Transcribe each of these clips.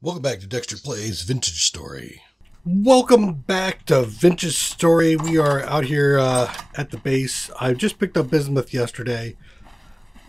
Welcome back to Dextor Plays Vintage Story. Welcome back to Vintage Story. We are out here uh, at the base. I just picked up bismuth yesterday.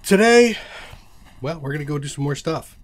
Today, well, we're going to go do some more stuff.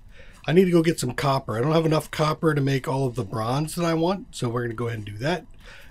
I need to go get some copper. I don't have enough copper to make all of the bronze that I want, so we're going to go ahead and do that.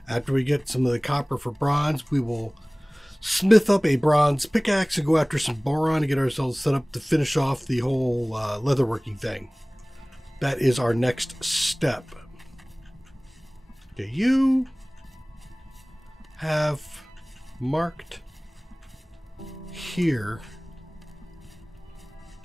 After we get some of the copper for bronze, we will smith up a bronze pickaxe and go after some boron to get ourselves set up to finish off the whole uh, leatherworking thing. That is our next step. Okay, you have marked here.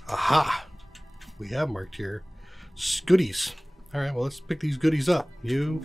Aha! We have marked here. Goodies. All right, well, let's pick these goodies up. You,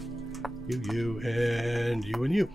you, you, and you and you.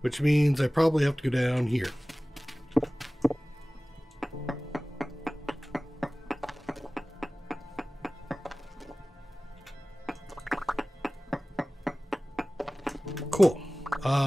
Which means I probably have to go down here.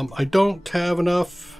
Um, I don't have enough.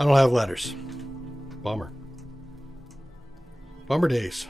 I don't have ladders. Bummer. Bummer days.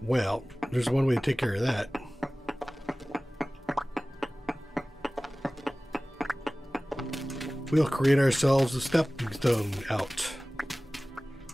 Well, there's one way to take care of that. We'll create ourselves a stepping stone out.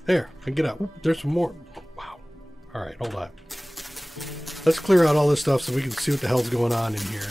There, I get out. There's some more. Wow. All right, hold on. Let's clear out all this stuff so we can see what the hell's going on in here.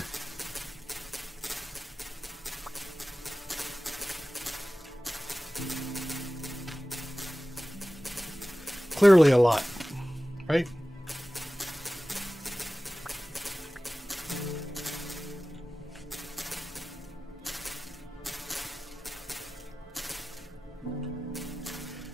Clearly a lot, right?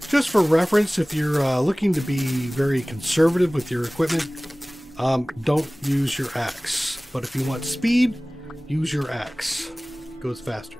Just for reference, if you're uh, looking to be very conservative with your equipment, um, don't use your axe. But if you want speed, use your axe. It goes faster.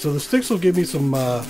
So the sticks will give me some uh,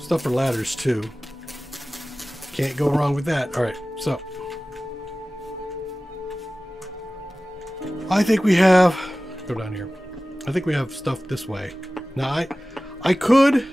stuff for ladders too. Can't go wrong with that. Alright, so. I think we have... Go down here. I think we have stuff this way. Now, I, I could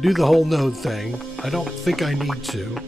do the whole node thing. I don't think I need to.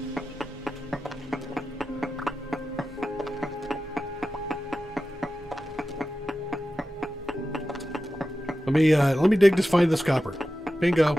Let me uh, let me dig to find this copper. Bingo.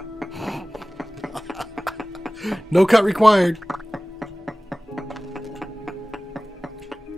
no cut required.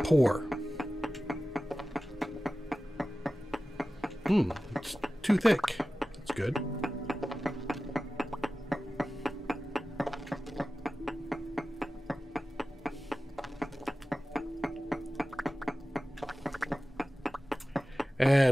Pour. Hmm, it's too thick.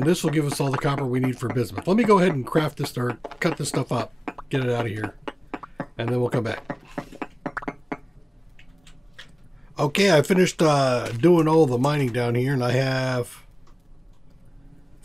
And this will give us all the copper we need for bismuth. Let me go ahead and craft this or cut this stuff up. Get it out of here. And then we'll come back. Okay, I finished uh, doing all the mining down here. And I have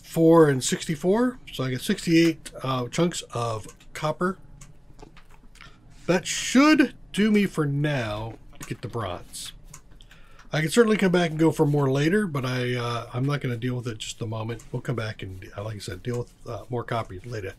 4 and 64. So I got 68 uh, chunks of copper. That should do me for now to get the bronze. I can certainly come back and go for more later, but I, uh, I'm not going to deal with it just a moment. We'll come back and, uh, like I said, deal with uh, more copies later.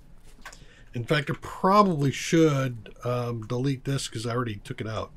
In fact, I probably should um, delete this because I already took it out.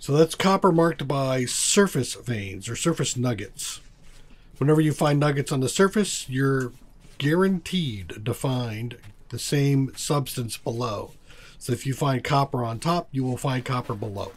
So that's copper marked by surface veins or surface nuggets. Whenever you find nuggets on the surface, you're guaranteed to find the same substance below. So if you find copper on top, you will find copper below.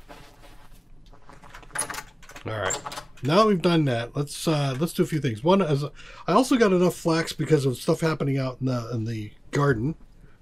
All right. Now we've done that, let's uh, let's do a few things. One is I also got enough flax because of stuff happening out in the in the garden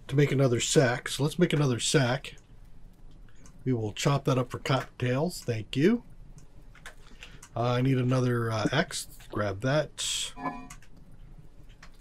to make another sack. So let's make another sack. We will chop that up for cattails. Thank you. Uh, I need another uh, axe. Grab that.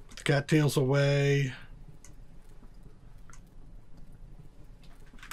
Put the cattails away.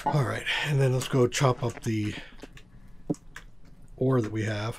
All right, and then let's go chop up the ore that we have.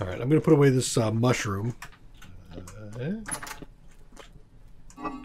All right, I'm going to put away this uh, mushroom. Uh,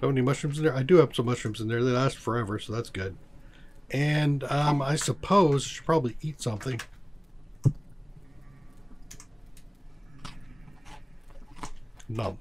Don't mushrooms in there? I do have some mushrooms in there. They last forever, so that's good. And um, I suppose I should probably eat something. No.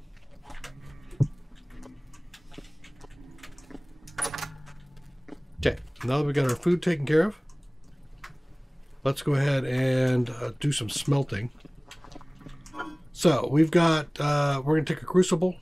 Okay, now that we got our food taken care of, let's go ahead and uh, do some smelting. So we've got, uh, we're going to take a crucible.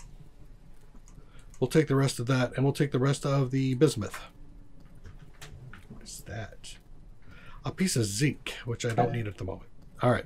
We'll take the rest of that, and we'll take the rest of the bismuth. What's that? A piece of zinc, which I don't need at the moment. All right.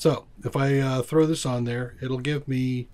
So if I uh, throw this on there, it'll give me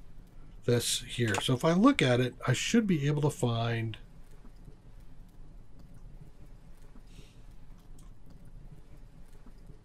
this here. So if I look at it, I should be able to find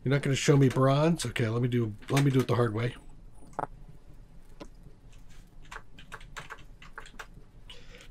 You're not going to show me bronze? Okay, let me do let me do it the hard way.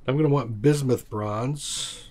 I'm going to want bismuth bronze.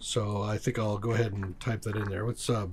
So I think I'll go ahead and type that in there. What's uh,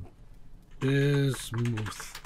bismuth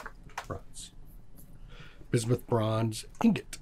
bronze? Bismuth bronze ingot.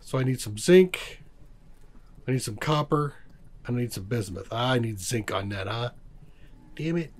So I need some zinc. I need some copper. I need some bismuth. I need zinc on that, huh? Damn it.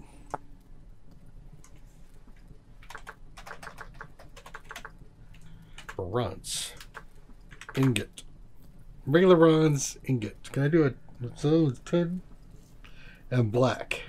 Bronze. Ingot. Regular bronze ingot. Can I do it? So ten. And black.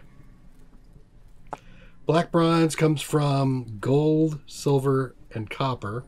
Black bronze comes from gold, silver, and copper.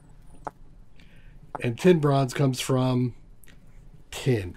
And tin bronze comes from tin.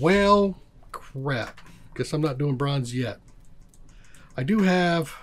Well, crap. Guess I'm not doing bronze yet. I do have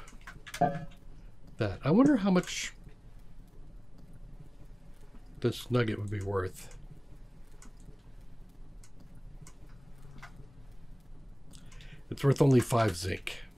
that. I wonder how much this nugget would be worth. It's worth only five zinc.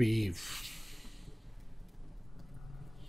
So it'll be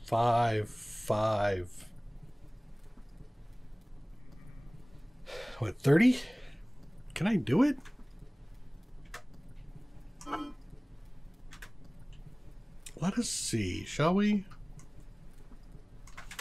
five, five. What, 30? Can I do it? Let us see, shall we?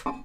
Not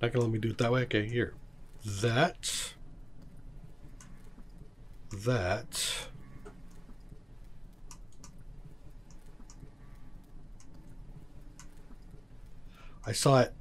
gonna let me do it that way? Okay, here. That that. I saw it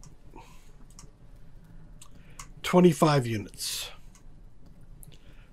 25 units.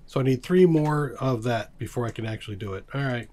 So I need three more of that before I can actually do it. All right.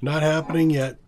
Not happening yet.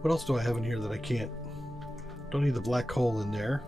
What else do I have in here that I can't? Don't need the black coal in there.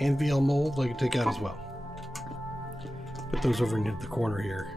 And VL mold I can take out as well. Put those over into the corner here.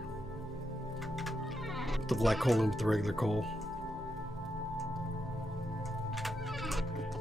Put the black coal in with the regular coal.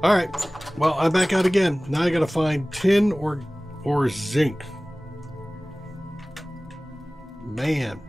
Alright, well I'm back out again. Now I gotta find tin or or zinc. Man.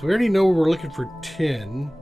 So we already know we're looking for tin.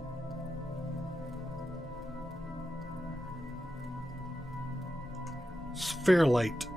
Sphalerite.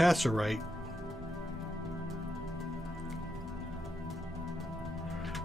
A cassiterite.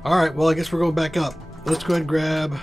Alright, well I guess we're going back up. Let's go ahead and grab...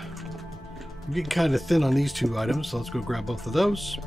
I'm getting kind of thin on these two items, so let's go grab both of those.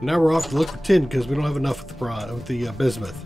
Now we're off to look for tin because we don't have enough with the with the uh, bismuth.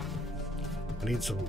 I need some,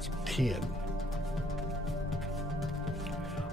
some tin.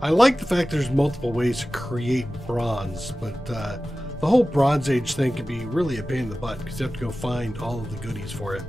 I like the fact there's multiple ways to create bronze, but uh, the whole Bronze Age thing can be really a pain in the butt because you have to go find all of the goodies for it.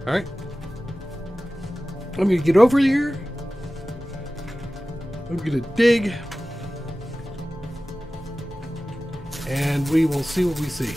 Alright. I'm going to get over here. I'm going to dig. And we will see what we see.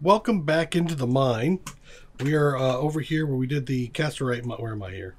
Welcome back into the mine. We are uh, over here where we did the cassiterite. Where am I here?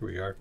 Here we are.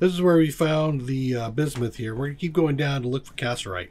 This is where we found the uh, bismuth here. We're going to keep going down to look for cassiterite.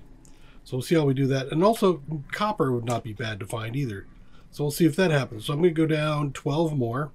So we'll see how we do that. And also, copper would not be bad to find either. So we'll see if that happens. So I'm going to go down 12 more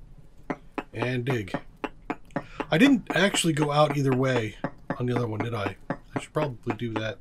and dig. I didn't actually go out either way on the other one, did I? I should probably do that.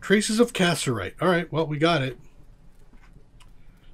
Traces of cassiterite. All right, well, we got it.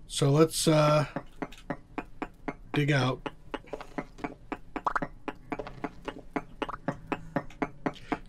So let's uh, dig out.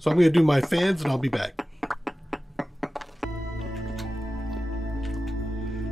So I'm going to do my fans and I'll be back.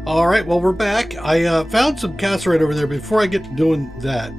All right, well, we're back. I uh, found some cassiterite over there. Before I get to doing that,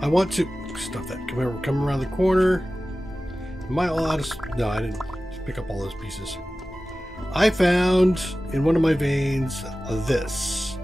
I want to stuff that. Come, over, come around the corner. Am I all out of... No, I didn't pick up all those pieces. I found in one of my veins this.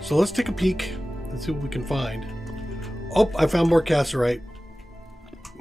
So let's take a peek. Let's see what we can find. Oh, I found more cassiterite.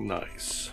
Nice.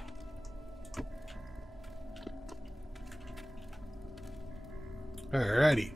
Alrighty.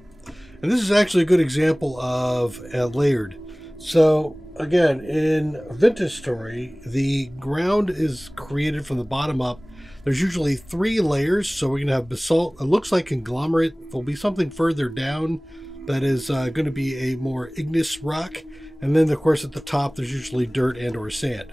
And this is actually a good example of a layered. So again, in Vintage Story, the ground is created from the bottom up. There's usually three layers, so we're going to have basalt. It looks like conglomerate. There'll be something further down that is uh, going to be a more igneous rock. And then, of course, at the top, there's usually dirt and or sand.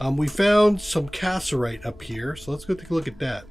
Um, we found some cassiterite up here, so let's go take a look at that.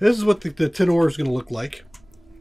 This is what the, the tin ore is going to look like.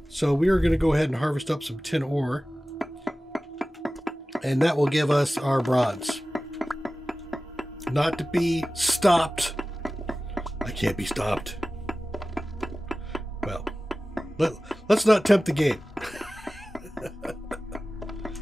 So we are going to go ahead and harvest up some tin ore. And that will give us our bronze. Not to be stopped. I can't be stopped. Well, let, let's not tempt the game.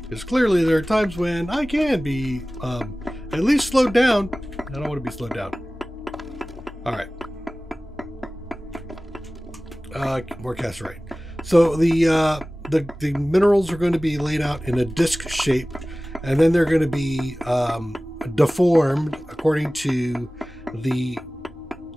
Because clearly there are times when I can be um, at least slowed down. I don't want to be slowed down. All right. Uh, more cassiterite. So the, uh, the the minerals are going to be laid out in a disc shape, and then they're going to be um, deformed according to the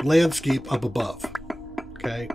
landscape up above. Okay.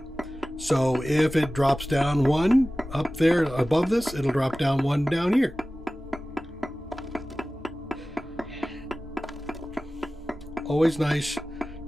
So if it drops down one up there above this, it'll drop down one down here. Always nice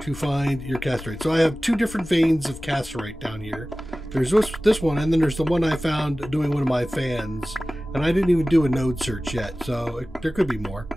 to find your cassiterite. So I have two different veins of cassiterite down here. There's this, this one, and then there's the one I found doing one of my fans. And I didn't even do a node search yet, so it, there could be more.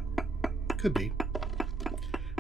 Could be.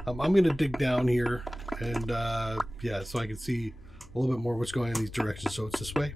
Um, I'm going to dig down here, and uh, yeah, so I can see a little bit more what's going on in these directions. So it's this way.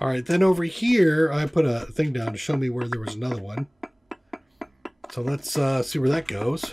All right, then over here, I put a thing down to show me where there was another one. So let's uh, see where that goes.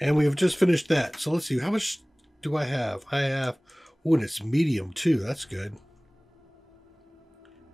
And we have just finished that. So let's see, how much do I have? I have, oh, and it's medium too. That's good.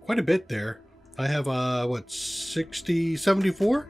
Quite a bit there. I have, uh, what, 60, 74?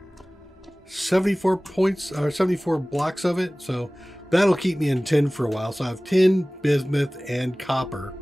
74 points, or 74 blocks of it. So that'll keep me in tin for a while. So I have tin, bismuth, and copper.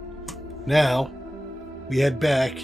Now, we head back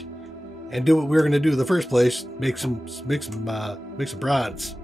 and do what we were going to do in the first place, make some, make some, uh, make some bronze.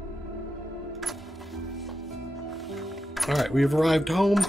All right, we've arrived home.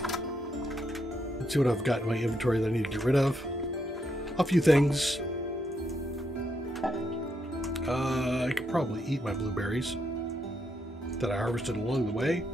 Let's see what I've got in my inventory that I need to get rid of. A few things. Uh, I could probably eat my blueberries that I harvested along the way.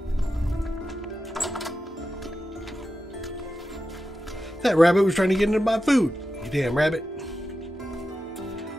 That rabbit was trying to get into my food. You damn rabbit.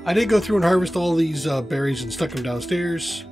I did go through and harvest all these uh, berries and stuck them downstairs.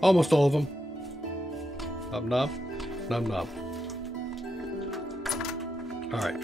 Almost all of them. Nom nom. Nom nom. Alright.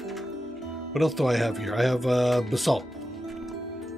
What else do I have here? I have uh, basalt.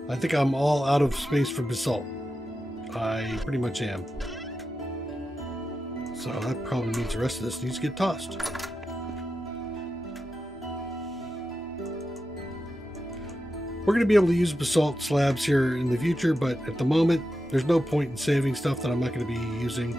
I think I'm all out of space for basalt. I pretty much am. So that probably means the rest of this needs to get tossed. We're going to be able to use basalt slabs here in the future, but at the moment, there's no point in saving stuff that I'm not going to be using.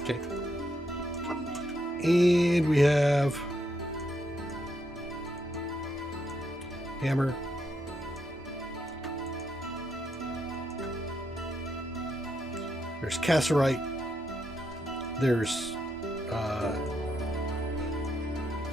Okay. And we have hammer. There's cassiterite. There's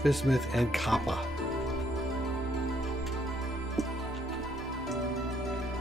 bismuth and copper.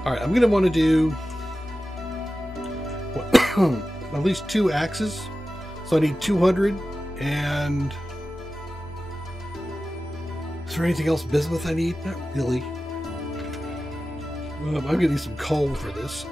All right, I'm want to do at least two axes. So I need 200 and is there anything else bismuth I need? Not really. Um, I'm to need some coal for this.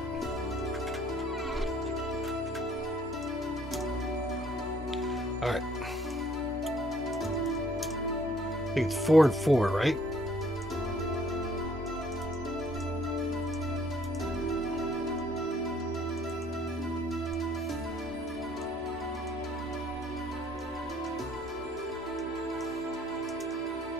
I think it's four and four, right?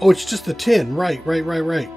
Oh, it's just the tin. Right, right, right, right.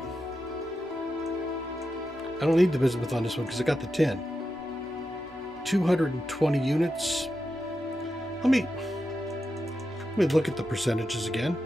I don't need the bismuth on this one because I got the tin. 220 units. Let me let me look at the percentages again.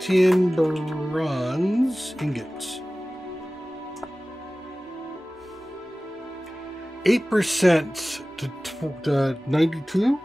Tin bronze ingots. 8% to, to 92.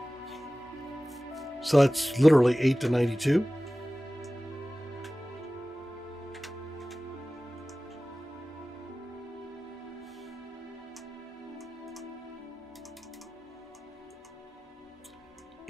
So that's literally 8 to 92.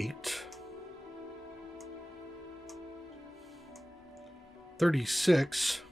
Eight. 36.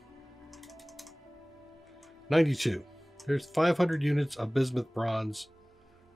92. There's 500 units of bismuth bronze.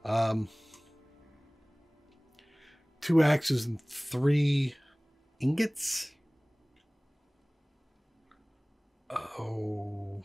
Um, two axes and three ingots. Oh.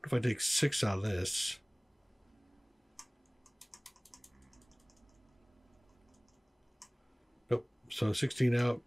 What if I take six out of this? Nope. So 16 out.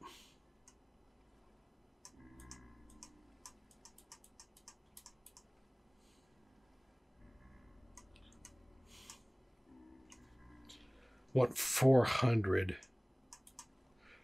Want 400.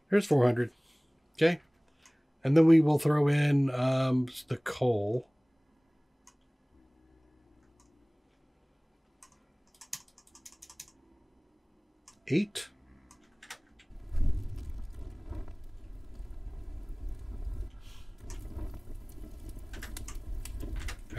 There's 400. Okay. And then we will throw in um, the coal. Eight.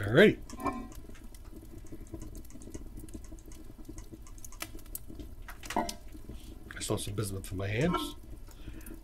All right. Still some bismuth in my hands.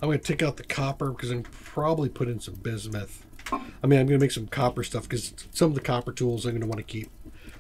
I'm going to take out the copper because I'm probably put in some bismuth. I mean, I'm going to make some copper stuff because some of the copper tools I'm going to want to keep.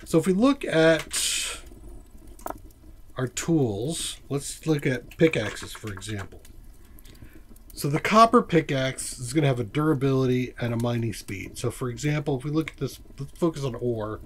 So if we look at our tools, let's look at pickaxes, for example. So the copper pickaxe is going to have a durability and a mining speed. So for example, if we look at this, let's focus on ore.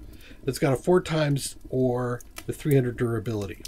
It's got a four times ore with 300 durability.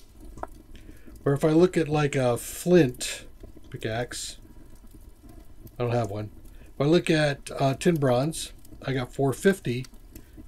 Or if I look at like a flint pickaxe, I don't have one. If I look at uh, tin bronze, I got 450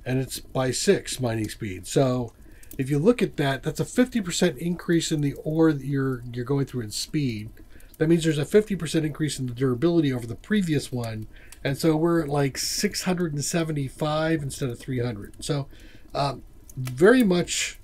and it's by six mining speed. So if you look at that, that's a 50% increase in the ore that you're, you're going through in speed. That means there's a 50% increase in the durability over the previous one. And so we're at like 675 instead of 300. So um, very much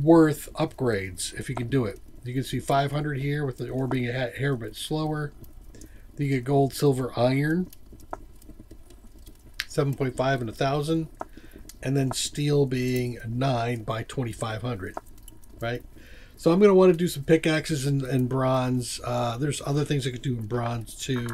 worth upgrades if you can do it. You can see 500 here with the ore being a hair bit slower. Then you get gold, silver, iron. 7.5 and 1,000. And then steel being 9 by 2,500. Right? So I'm going to want to do some pickaxes and, and bronze. Uh, there's other things I could do in bronze too.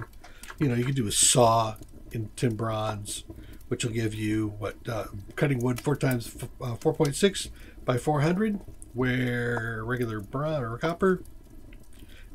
You know, you could do a saw in tin bronze, which will give you what uh, cutting wood four times uh, 4.6 by 400, where regular bronze or copper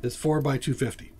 is four by 250.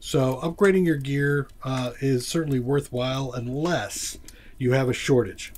So upgrading your gear uh, is certainly worthwhile unless you have a shortage.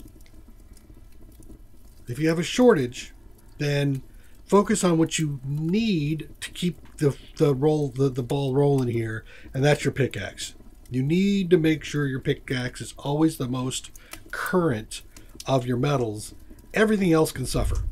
If you have a shortage, then focus on what you need to keep the the roll the, the ball rolling here, and that's your pickaxe. You need to make sure your pickaxe is always the most current of your metals. Everything else can suffer.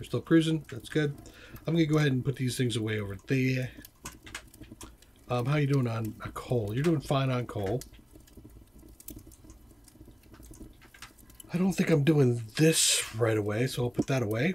We're still cruising. That's good. I'm gonna go ahead and put these things away over there. Um, how you doing on a coal? You're doing fine on coal. I don't think I'm doing this right away, so I'll put that away.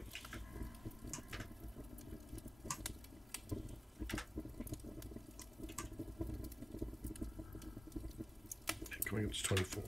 Coming up to 24.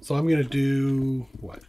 So I'm going to do what?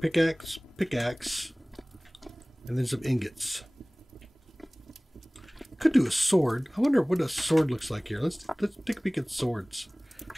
Pickaxe, pickaxe, and then some ingots. Could do a sword. I wonder what a sword looks like here. Let's let's take a peek at swords.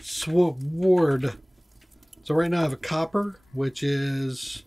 Sword. So right now I have a copper, which is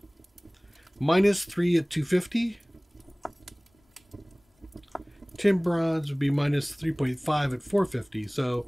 minus three at 250. Tin bronze would be minus 3.5 at 450. So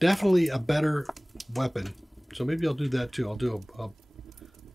definitely a better weapon. So maybe I'll do that too. I'll do a, a,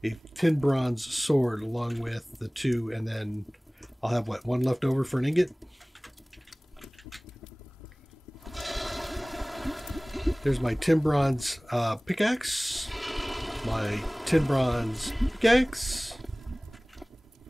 a tin bronze sword along with the two, and then I'll have what one left over for an ingot. There's my tin bronze uh, pickaxe, my tin bronze pickaxe,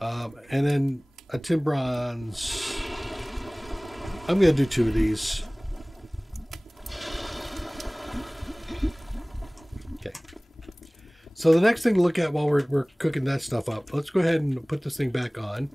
um, and then a tin bronze. I'm going to do two of these. Okay. So the next thing to look at while we're, we're cooking that stuff up, let's go ahead and put this thing back on.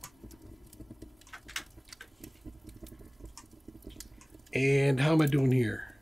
And how am I doing here?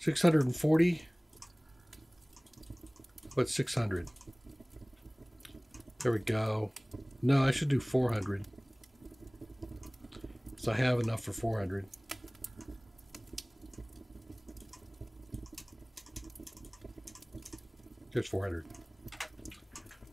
640. What's 600? There we go. No, I should do 400. So I have enough for 400. There's 400.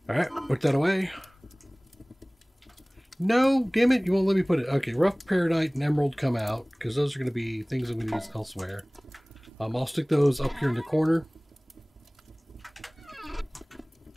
All right, put that away. No, damn it, you won't let me put it. Okay, rough peridot and emerald come out because those are going to be things going to use elsewhere. Um, I'll stick those up here in the corner.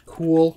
Cool.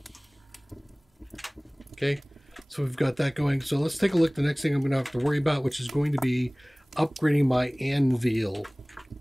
Okay, so we've got that going. So let's take a look. The next thing I'm going to have to worry about, which is going to be upgrading my anvil.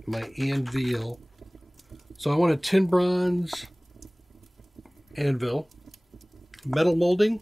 My anvil. So I want a tin bronze anvil. Metal molding.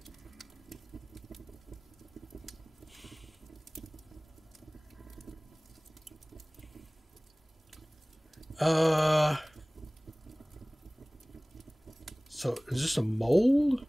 Uh, so is this a mold?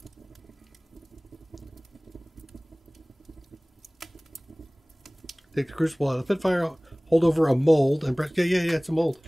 Take the crucible out of the fire, hold over a mold, and press. Yeah, yeah, yeah, it's a mold.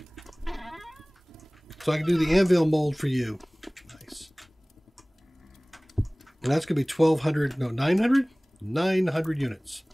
So I can do the anvil mold for you. Nice. And that's going to be 1,200, no, 900? 900 units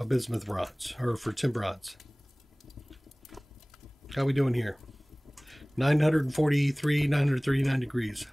of bismuth bronze, or for tin bronze. How we doing here? 943, 939 degrees.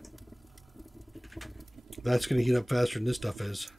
That's going to heat up faster than this stuff is.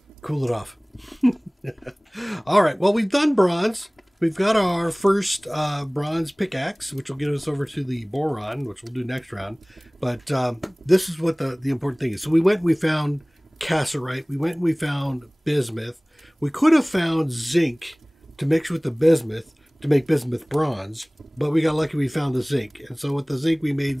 Cool it off. All right. Well, we've done bronze. We've got our first uh, bronze pickaxe, which will get us over to the boron, which we'll do next round. But um, this is what the, the important thing is. So we went and we found cassiterite. We went and we found bismuth. We could have found zinc to mix with the bismuth to make bismuth bronze, but we got lucky we found the zinc. And so with the zinc, we made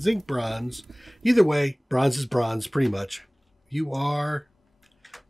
zinc bronze. Either way, bronze is bronze, pretty much. You are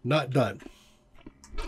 not done. There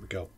we go.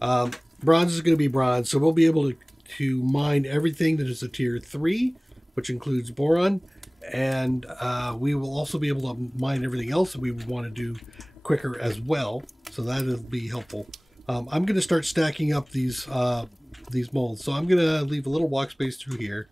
Um, bronze is going to be bronze, so we'll be able to, to mine everything that is a tier 3, which includes boron, and uh, we will also be able to mine everything else that we want to do quicker as well. So that'll be helpful. Um, I'm going to start stacking up these uh, these molds. So I'm going to leave a little walk space through here.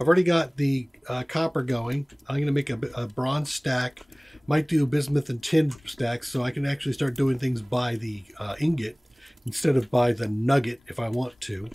I've already got the uh, copper going. I'm going to make a, a bronze stack. Might do bismuth and tin stacks so I can actually start doing things by the uh, ingot instead of by the nugget if I want to.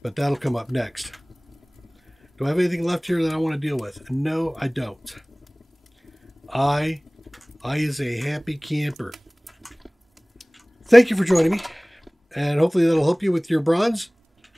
But that'll come up next. Do I have anything left here that I want to deal with? No, I don't. I, I is a happy camper. Thank you for joining me, and hopefully that'll help you with your bronze.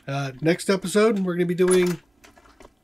Uh, next episode, we're going to be doing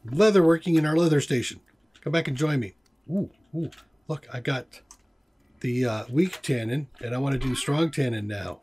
leather working in our leather station. Come back and join me. Ooh, ooh, look, I got the uh, weak tannin, and I want to do strong tannin now.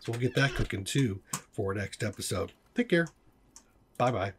So we'll get that cooking too for next episode. Take care. Bye bye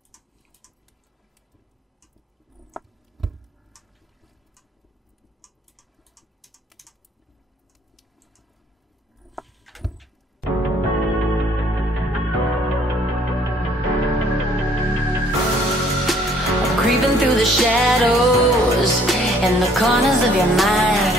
creeping through the shadows and the corners of your mind.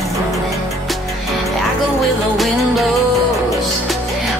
I go where the wind blows.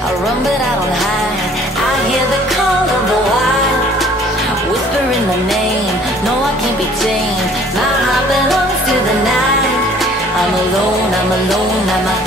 I run, but I don't hide. I hear the call of the wild, whispering the name. No, I can't be tamed. My heart belongs to the night. I'm alone. I'm alone. I'm a,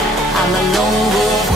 I'm a lone wolf.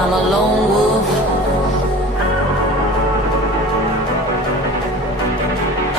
I'm a lone wolf.